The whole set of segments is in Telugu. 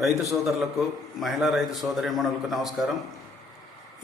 రైతు సోదరులకు మహిళా రైతు సోదరిమణులకు నమస్కారం.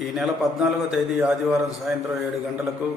ఈ నెల పద్నాలుగో తేదీ ఆదివారం సాయంత్రం ఏడు గంటలకు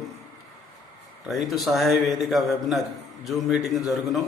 రైతు సహాయ వేదిక వెబినార్ జూమ్ మీటింగ్ జరుగును.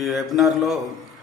ఈ వెబినార్లో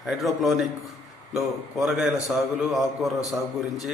హైడ్రోప్లోనిక్లో కూరగాయల సాగులు ఆకుకూర సాగు గురించి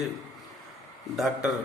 డాక్టర్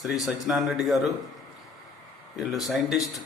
శ్రీ సత్యనారాయణ రెడ్డి గారు వీళ్ళు సైంటిస్ట్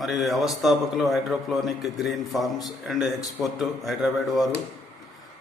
మరియు వ్యవస్థాపకులు hydroponic green farms and export Hyderabad వారు.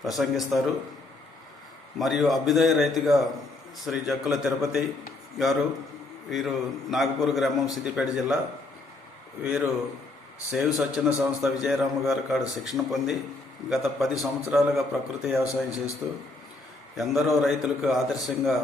ప్రసంగిస్తారు. మరియు అభ్యుదయ రైతుగా శ్రీ జక్కుల తిరుపతి గారు వీరు నాగపూర్ గ్రామం సిద్దిపేట జిల్లా వీరు సేవ్ స్వచ్ఛంద సంస్థ విజయరామ గారి కాడ శిక్షణ పొంది గత పది సంవత్సరాలుగా ప్రకృతి వ్యవసాయం చేస్తూ ఎందరో రైతులకు ఆదర్శంగా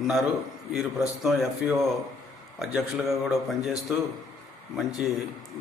ఉన్నారు. వీరు ప్రస్తుతం ఎఫ్ఈఓ అధ్యక్షులుగా కూడా పనిచేస్తూ మంచి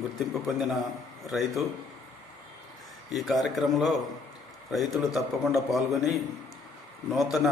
గుర్తింపు పొందిన రైతు. ఈ కార్యక్రమంలో రైతులు తప్పకుండా పాల్గొని నూతన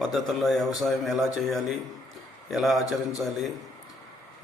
పద్ధతుల్లో వ్యవసాయం ఎలా చేయాలి ఎలా ఆచరించాలి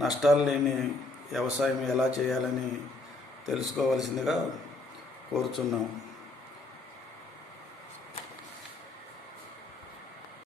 నష్టాలు లేని వ్యవసాయం ఎలా చేయాలని తెలుసుకోవాల్సిందిగా కోరుచున్నాం.